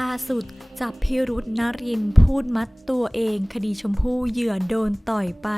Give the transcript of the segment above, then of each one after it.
ล่าสุดจับพิรุษนรินทร์พูดมัดตัวเองคดีชมพู่เหยื่อโดนต่อยไป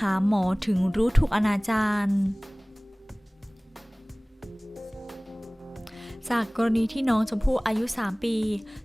หาหมอถึงรู้ถูกอนาจารจากกรณีที่น้องชมพู่อายุ 3 ปี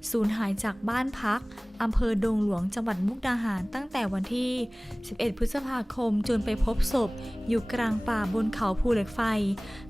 สูญหายจากบ้านพักอำเภอดงหลวงจังหวัดมุกดาหารตั้งแต่วันที่ 11 พฤษภาคมจนไปพบศพ อยู่กลางป่าบนเขาภูเหล็กไฟ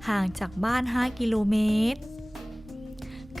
ห่างจากบ้าน 5 กิโลเมตร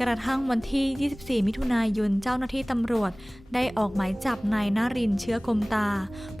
กระทั่งวันที่ 24 มิถุนายนเจ้าหน้าที่ตำรวจ ได้ออกหมายจับนายนารินเชื้อคมตา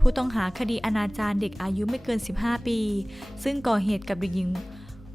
ผู้ต้องหาคดีอนาจารเด็กอายุไม่เกิน 15 ปี ซึ่งก่อเหตุกับเด็กหญิง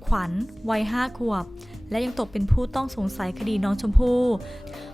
ขวัญวัย 5 ขวบ และยังตกเป็นผู้ต้องสงสัยคดีน้องชมพู่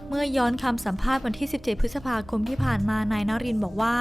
เมื่อย้อนคำสัมภาษณ์วันที่ 17 พฤษภาคมที่ผ่านมานายนารินบอกว่า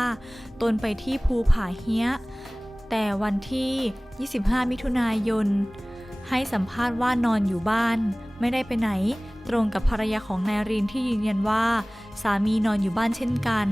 ตนไปที่ภูผาเฮียแต่วันที่ 25 มิถุนายน ให้สัมภาษณ์ว่านอนอยู่บ้าน ไม่ได้ไปไหน ตรงกับภรรยาของนายรินที่ยืนยันว่า สามีนอนอยู่บ้านเช่นกัน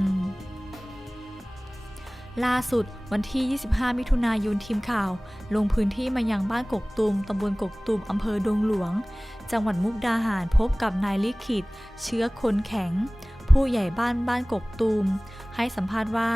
ล่าสุดวันที่ 25 มิถุนายนทีมข่าว ลงพื้นที่มายังบ้านกกตูมตำบลกกตูมอำเภอดงหลวง จังหวัดมุกดาหารพบกับนายลิขิต เชื้อคนแข็ง ผู้ใหญ่บ้านบ้านกกตูมให้สัมภาษณ์ว่า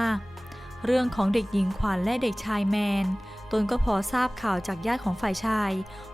เรื่องของเด็กหญิงขวัญและเด็กชายแมน ตนก็พอทราบข่าวจากญาติของฝ่ายชาย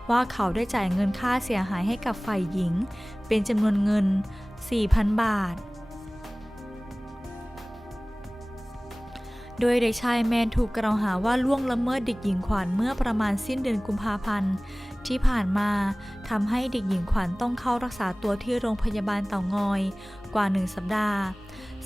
ว่าเขาได้จ่ายเงินค่าเสียหายให้กับฝ่ายหญิง เป็นจำนวนเงิน 4,000 บาท โดยเด็กชายแมนถูกกล่าวหาว่าล่วงละเมิดเด็กหญิงขวัญเมื่อประมาณสิ้นเดือนกุมภาพันธ์ ที่ผ่านมาทำให้เด็กหญิงขวัญต้องเข้ารักษาตัวที่โรงพยาบาลเต่างอยกว่าหนึ่งสัปดาห์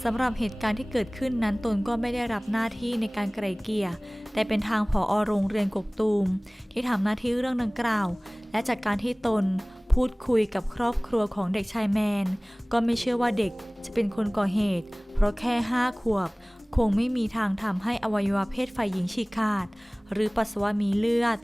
สำหรับเหตุการณ์ที่เกิดขึ้นนั้นตนก็ไม่ได้รับหน้าที่ในการไกล่เกลี่ย แต่เป็นทางผอโรงเรียนกกตูม ที่ทำหน้าที่เรื่องดังกล่าว และจากการที่ตนพูดคุยกับครอบครัวของเด็กชายแมน ก็ไม่เชื่อว่าเด็กจะเป็นคนก่อเหตุ เพราะแค่ห้าขวบ คงไม่มีทางทำให้อวัยวะเพศฝ่ายหญิงฉีกขาด หรือปัสสาวะมีเลือด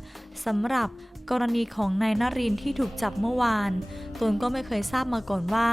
สำหรับ กรณีของนายนรินที่ถูกจับเมื่อวาน ตนก็ไม่เคยทราบมาก่อนว่า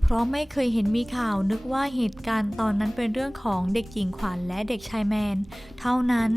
เพราะไม่เคยเห็นมีข่าวนึกว่าเหตุการณ์ตอนนั้นเป็นเรื่องของเด็กหญิงขวัญและเด็กชายแมน เท่านั้น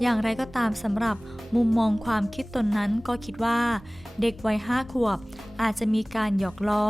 อย่างไรก็ตามสำหรับมุมมองความคิดตนนั้นก็คิดว่า เด็กวัยห้าขวบ อาจจะมีการหยอกล้อ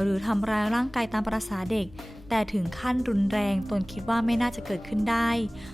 หรือทำร้ายร่างกายตามประษาเด็ก แต่ถึงขั้นรุนแรงตนคิดว่าไม่น่าจะเกิดขึ้นได้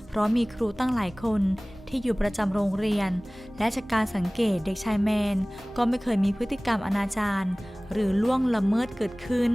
เพราะมีครูตั้งหลายคนที่อยู่ประจำโรงเรียน และจากการสังเกตเด็กชายแมน ก็ไม่เคยมีพฤติกรรมอนาจารหรือล่วงละเมิดเกิดขึ้น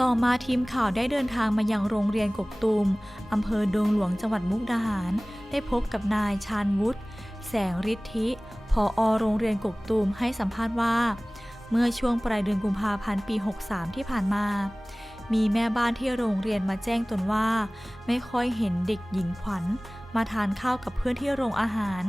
ต่อมาทีมข่าวได้เดินทางมายังโรงเรียนกกตูมอำเภอดงหลวงจังหวัดมุกดาหาร ได้พบกับนายชาญวุฒิแสงฤทธิผออโรงเรียนกกตูมให้สัมภาษณ์ว่า เมื่อช่วงปลายเดือนกุมภาพันธ์ปี 63 ที่ผ่านมา มีแม่บ้านที่โรงเรียนมาแจ้งตนว่า ไม่ค่อยเห็นเด็กหญิงขวัญ มาทานข้าวกับเพื่อนที่โรงอาหาร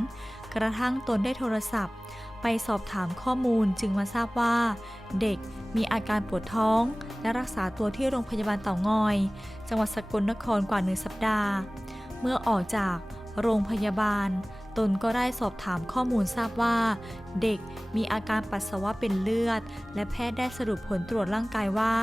กระทั่งตนได้โทรศัพท์ ไปสอบถามข้อมูลจึงมาทราบว่า เด็กมีอาการปวดท้อง และรักษาตัวที่โรงพยาบาลเต่างอย จังหวัดสกลนครกว่าหนึ่งสัปดาห์ เมื่อออกจากโรงพยาบาล ตนก็ได้สอบถามข้อมูลทราบว่า เด็กมีอาการปัสสาวะเป็นเลือด และแพทย์ได้สรุปผลตรวจร่างกายว่า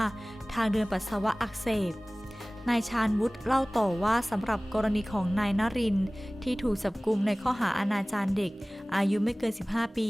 ทางเดินปัสสาวะอักเสบนายชาญวุฒิเล่าต่อว่าสำหรับกรณีของนายนริน ที่ถูกจับกุมในข้อหาอนาจารเด็ก อายุไม่เกิน 15 ปี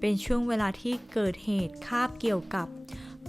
เป็นช่วงเวลาที่เกิดเหตุคาบเกี่ยวกับ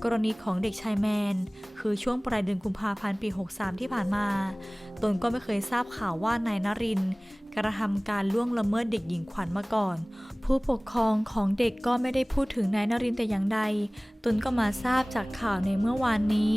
กรณีของเด็กชายแมน คือช่วงปลายเดือนกุมภาพันธ์ปี 63 ที่ผ่านมา ตนก็ไม่เคยทราบข่าวว่านายนรินกระทำการล่วงละเมิดเด็กหญิงขวัญมาก่อน ผู้ปกครองของเด็กก็ไม่ได้พูดถึงนายนรินแต่อย่างใด ตนก็มาทราบจากข่าวในเมื่อวานนี้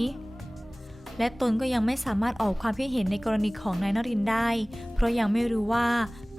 และตนก็ยังไม่สามารถออกความคิดเห็นในกรณีของนายนรินได้ เพราะยังไม่รู้ว่า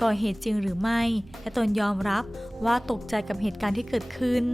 ก่อเหตุจริงหรือไม่ และตนยอมรับว่าตกใจกับเหตุการณ์ที่เกิดขึ้น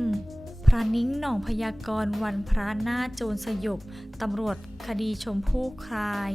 พระนิ้งหน่องพยากรณ์วันพระหน้าโจรสยบ ตำรวจคดีชมพู่คลาย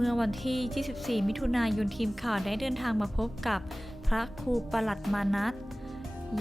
เมื่อวันที่ 24 มิถุนายนทีมข่าวได้เดินทางมาพบกับพระครูประหลัดมานัต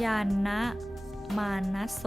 ยานะมานะโส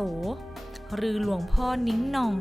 หรือหลวงพ่อนิ้งหน่อง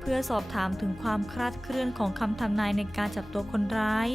เพื่อสอบถามถึงความคลาดเคลื่อนของคำทำนายในการจับตัวคนร้าย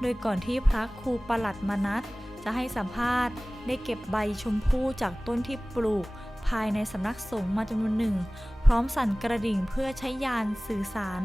โดยก่อนที่พระครูประหลัดมานัตจะให้สัมภาษณ์ได้เก็บใบชมพู่จากต้นที่ปลูกภายในสำนักสงฆ์มาจำนวนหนึ่ง พร้อมสั่นกระดิ่งเพื่อใช้ยานสื่อสาร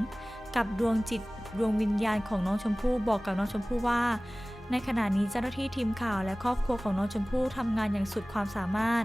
กับดวงจิตดวงวิญญาณของน้องชมพู่บอกกับน้องชมพู่ว่า ในขณะนี้เจ้าหน้าที่ทีมข่าวและครอบครัวของน้องชมพู่ทำงานอย่างสุดความสามารถ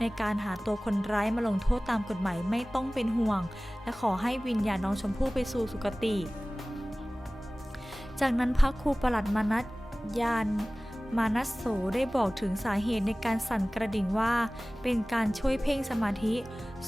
ในการหาตัวคนร้ายมาลงโทษตามกฎหมายไม่ต้องเป็นห่วง และขอให้วิญญาณน้องชมพู่ไปสู่สุคติ จากนั้นพระครูประหลัดมานัสยาน มานัสโสได้บอกถึงสาเหตุในการสั่นกระดิ่งว่า เป็นการช่วยเพ่งสมาธิ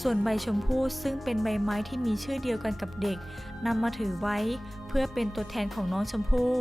ส่วนใบชมพู่ซึ่งเป็นใบไม้ที่มีชื่อเดียวกันกับเด็กนำมาถือไว้ เพื่อเป็นตัวแทนของน้องชมพู่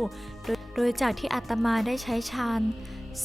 โดยจากที่อาตมาได้ใช้ฌาน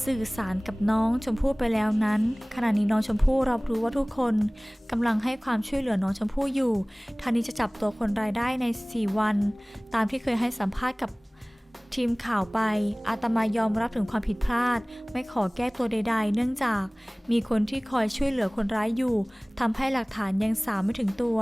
สื่อสารกับน้องชมพู่ไปแล้วนั้น ขณะนี้น้องชมพู่รับรู้ว่าทุกคนกำลังให้ความช่วยเหลือน้องชมพู่อยู่ท่านี้จะจับตัวคนร้ายได้ใน 4 วัน ตามที่เคยให้สัมภาษณ์กับ ทีมข่าวไป อาตมายอมรับถึงความผิดพลาด ไม่ขอแก้ตัวใด ๆ เนื่องจาก มีคนที่คอยช่วยเหลือคนร้ายอยู่ทำให้หลักฐานยังสามไม่ถึงตัว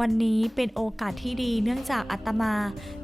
วันนี้เป็นโอกาสที่ดีเนื่องจากอาตมา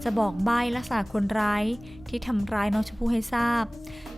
จะบอกใบลักษณะคนร้าย ที่ทำร้ายน้องชมพู่ให้ทราบ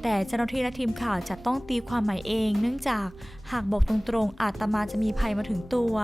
แต่เจ้าหน้าที่และทีมข่าวจะต้องตีความหมายเอง เนื่องจากหากบอกตรงๆอาตมาจะมีภัยมาถึงตัว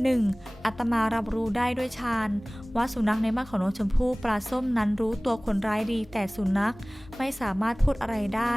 1. อาตมารับรู้ได้ด้วยฌานว่าสุนัขในบ้านของน้องชมพู่ปลาส้มนั้นรู้ตัวคนร้ายดี แต่สุนัขไม่สามารถพูดอะไรได้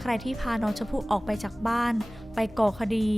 ใครที่พาน้องชมพู่ออกไปจากบ้าน ไปก่อคดี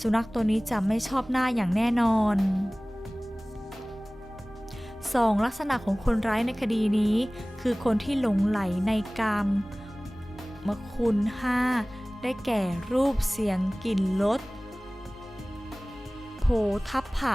สุนัขตัวนี้จะไม่ชอบหน้าอย่างแน่นอน 2. ลักษณะของคนร้ายในคดีนี้ คือคนที่หลงไหลในกามมคุณ 5 ได้แก่รูปเสียงกลิ่นรส ทัพพะ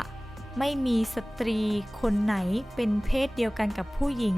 ไม่มีสตรีคนไหนเป็นเพศเดียวกันกับผู้หญิง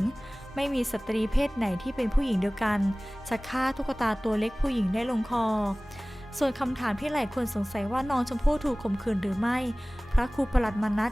ไม่มีสตรีเพศไหนที่เป็นผู้หญิงเดียวกันจะฆ่าตุ๊กตาตัวเล็กผู้หญิงได้ลงคอ ส่วนคำถามที่หลายคนสงสัยว่าน้องชมพู่ถูกข่มขืนหรือไม่ พระครูประหลัดมานัท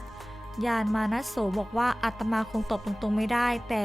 ยานมานัสโสบอกว่าอาตมาคงตอบตรงๆไม่ได้ แต่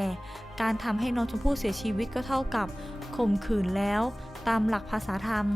การทำให้น้องชมพู่เสียชีวิตก็เท่ากับข่มขืนแล้ว ตามหลักภาษาธรรม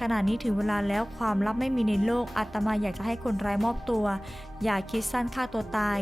ขณะนี้ถึงเวลาแล้วความลับไม่มีในโลกอาตมาอยากจะให้คนร้ายมอบตัว อย่าคิดสั้นฆ่าตัวตาย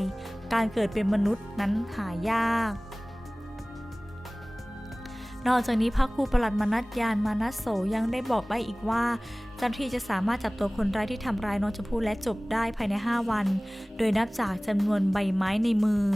การเกิดเป็นมนุษย์นั้นหายาก นอกจากนี้พระครูประหลัดมนัสยานมานัสโสยังได้บอกไว้อีกว่าเจ้าหน้าที่จะสามารถจับตัวคนร้ายที่ทำร้ายน้องชมพู่และจบได้ภายใน 5 วัน โดยนับจากจำนวนใบไม้ในมือ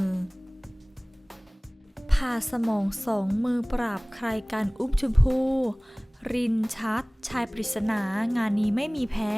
ผ่าสมองสองมือปราบใครการอุ้มชมพู่ รินชัด ชายปริศนางานนี้ไม่มีแพ้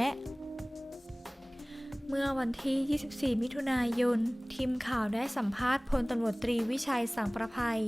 เมื่อวันที่ 24 มิถุนายน ทีมข่าวได้สัมภาษณ์พลตำรวจตรีวิชัยสังประภัย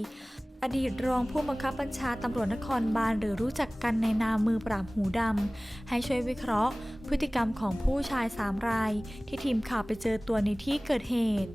อดีตรองผู้บังคับบัญชาตำรวจนครบาลหรือรู้จักกันในนามมือปราบหูดำ ให้ช่วยวิเคราะห์ พฤติกรรมของผู้ชายสามราย ที่ทีมข่าวไปเจอตัวในที่เกิดเหตุ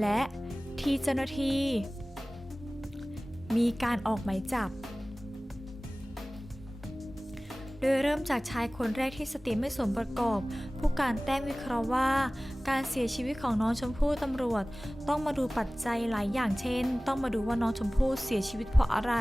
และที่เจ้าหน้าที่มีการออกหมายจับ โดยเริ่มจากชายคนแรกที่สติไม่สมประกอบ ผู้การแต้มวิเคราะห์ว่า การเสียชีวิตของน้องชมพู่ตำรวจ ต้องมาดูปัจจัยหลายอย่างเช่น ต้องมาดูว่าน้องชมพู่เสียชีวิตเพราะอะไร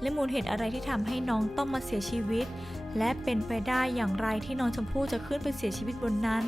และมูลเหตุอะไรที่ทำให้น้องต้องมาเสียชีวิต และเป็นไปได้อย่างไรที่น้องชมพู่จะขึ้นไปเสียชีวิตบนนั้น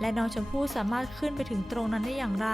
และน้องชมพู่สามารถขึ้นไปถึงตรงนั้นได้อย่างไร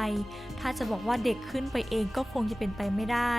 ถ้าจะบอกว่าเด็กขึ้นไปเองก็คงจะเป็นไปไม่ได้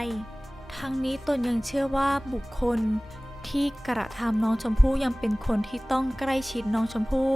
ทั้งนี้ตนยังเชื่อว่าบุคคล ที่กระทำน้องชมพู่ยังเป็นคนที่ต้องใกล้ชิดน้องชมพู่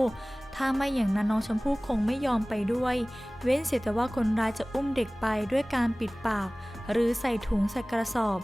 ถ้าไม่อย่างนั้นน้องชมพู่คงไม่ยอมไปด้วย เว้นเสียแต่ว่าคนร้ายจะอุ้มเด็กไปด้วยการปิดปาก หรือใส่ถุงใส่กระสอบ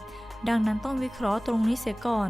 ดังนั้นต้องวิเคราะห์ตรงนี้เสียก่อน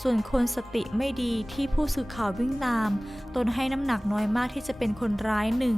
ส่วนคนสติไม่ดีที่ผู้สื่อข่าววิ่งตาม ตนให้น้ำหนักน้อยมากที่จะเป็นคนร้ายหนึ่ง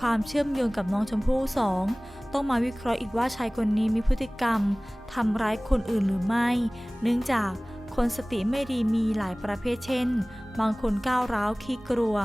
ความเชื่อมโยงกับน้องชมพู่สองต้องมาวิเคราะห์อีกว่าชายคนนี้มีพฤติกรรมทำร้ายคนอื่นหรือไม่ เนื่องจาก คนสติไม่ดีมีหลายประเภทเช่น บางคนก้าวร้าวขี้กลัว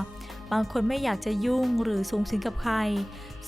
บางคนไม่อยากจะยุ่งหรือสูงสิงกับใคร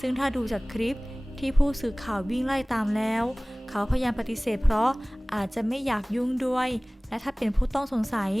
ซึ่งถ้าดูจากคลิปที่ผู้สื่อข่าววิ่งไล่ตามแล้ว เขาพยายามปฏิเสธเพราะอาจจะไม่อยากยุ่งด้วย และถ้าเป็นผู้ต้องสงสัย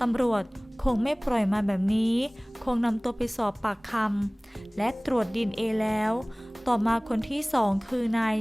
ตำรวจคงไม่ปล่อยมาแบบนี้ คงนำตัวไปสอบปากคำและตรวจดินเอแล้ว ต่อมาคนที่สองคือนาย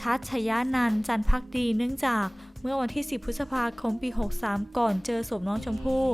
ชัดชยานันจันพักดีเนื่องจาก เมื่อวันที่ 10 พฤษภาคมปี 63 ก่อนเจอศพน้องชมพู่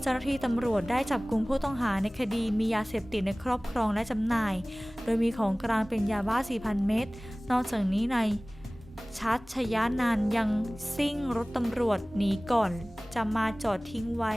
เจ้าหน้าที่ตำรวจได้จับกุมผู้ต้องหาในคดีมียาเสพติดในครอบครองและจำหน่าย โดยมีของกลางเป็นยาบ้า 4,000 เม็ดนอกจากนี้ในายชัดชยานันยังซิ่งรถตำรวจหนีก่อน จะมาจอดทิ้งไว้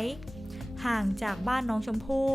ห่างจากบ้านน้องชมพู่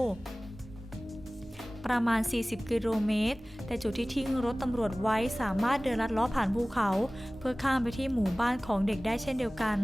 ประมาณ 40 กิโลเมตร แต่จุดที่ทิ้งรถตำรวจไว้สามารถเดินลัดล้อผ่านภูเขา เพื่อข้ามไปที่หมู่บ้านของเด็กได้เช่นเดียวกัน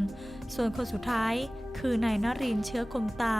ส่วนคนสุดท้าย คือนายนรินทร์เชื้อคมตา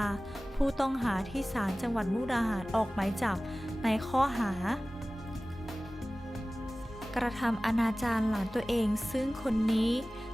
ผู้ต้องหาที่ศาลจังหวัดมุกดาหารออกหมายจับในข้อหา กระทำอนาจารหลานตัวเอง ซึ่งคนนี้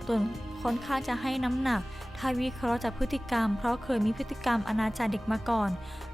ตนค่อนข้างจะให้น้ำหนัก ถ้าวิเคราะห์จากพฤติกรรม เพราะเคยมีพฤติกรรมอนาจารเด็กมาก่อน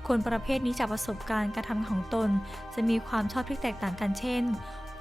คนประเภทนี้จากประสบการณ์การทำของตน จะมีความชอบที่แตกต่างกันเช่น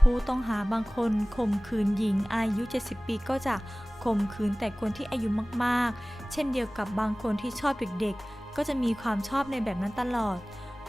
ผู้ต้องหาบางคนข่มขืนหญิงอายุ 70 ปีก็จะข่มขืนแต่คนที่อายุมากๆ เช่นเดียวกับบางคนที่ชอบเด็กๆ ก็จะมีความชอบในแบบนั้นตลอด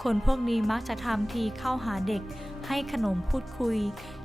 คนพวกนี้มักจะทำทีเข้าหาเด็ก ให้ขนมพูดคุย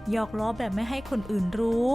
หยอกล้อแบบไม่ให้คนอื่นรู้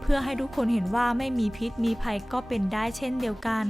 เพื่อให้ทุกคนเห็นว่าไม่มีพิษมีภัยก็เป็นได้เช่นเดียวกัน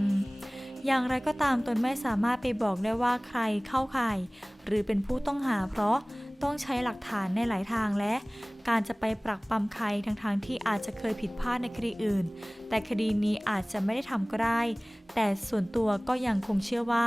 อย่างไรก็ตามตนไม่สามารถไปบอกได้ว่าใครเข้าข่าย หรือเป็นผู้ต้องหา เพราะต้องใช้หลักฐานในหลายทางและ การจะไปปรักปรำใครทั้งทางๆที่อาจจะเคยผิดพลาดในคดีอื่น แต่คดีนี้อาจจะไม่ได้ทำก็ได้ แต่ส่วนตัวก็ยังคงเชื่อว่า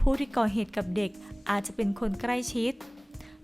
ผู้ที่ก่อเหตุกับเด็กอาจจะเป็นคนใกล้ชิด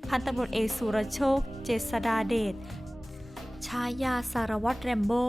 พันตำรวจเอกสุรโชค เจษดาเดช ชายาสารวัตรแรมโบ้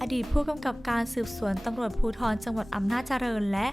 อดีตผู้กำกับการสืบสวนตำรวจภูธรจังหวัดอำนาจเจริญ และ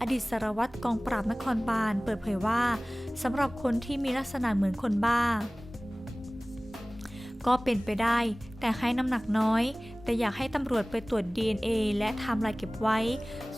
อดีตสารวัตรกองปราบนครบาลเปิดเผยว่าสำหรับคนที่มีลักษณะเหมือนคนบ้า ก็เป็นไปได้ แต่ให้น้ำหนักน้อย แต่อยากให้ตำรวจไปตรวจ DNA และทำลายเก็บไว้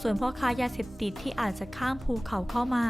ส่วนพ่อค้ายาเสพติดที่อาจจะข้ามภูเขาเข้ามา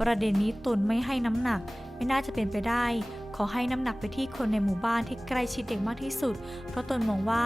ประเด็นนี้ตนไม่ให้น้ำหนักไม่น่าจะเป็นไปได้ ขอให้น้ำหนักไปที่คนในหมู่บ้านที่ใกล้ชิดเด็กมากที่สุด เพราะตนมองว่า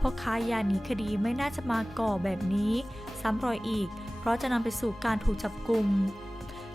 พ่อค้ายาหนีคดีไม่น่าจะมาก่อแบบนี้ซ้ำรอยอีก เพราะจะนำไปสู่การถูกจับกลุ่ม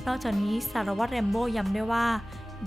นอกจากนี้สารวัตรแรมโบ้ย้ำด้วยว่า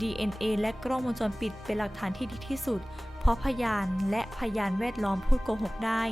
DNA และกล้องวงจรปิดเป็นหลักฐานที่ดีที่สุด เพราะพยานและพยานแวดล้อมพูดโกหกได้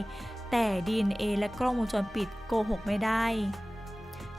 แต่ DNA และกล้องวงจรปิดโกหกไม่ได้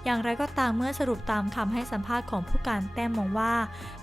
อย่างไรก็ตามเมื่อสรุปตามคำให้สัมภาษณ์ของผู้การแต้มมองว่า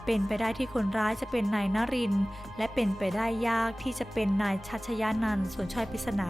เป็นไปได้ที่คนร้ายจะเป็นนายนริน และเป็นไปได้ยากที่จะเป็นนายชัชยานันส่วนชายปริศนา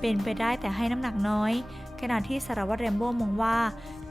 เป็นไปได้แต่ให้น้ำหนักน้อย ขณะที่สารวัตรแรมโบ้มองว่า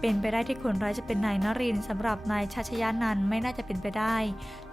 เป็นไปได้ที่คนร้ายจะเป็นนายนรินสำหรับนายชัชยานันไม่น่าจะเป็นไปได้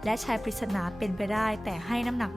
และชายปริศนาเป็นไปได้แต่ให้น้ำหนัก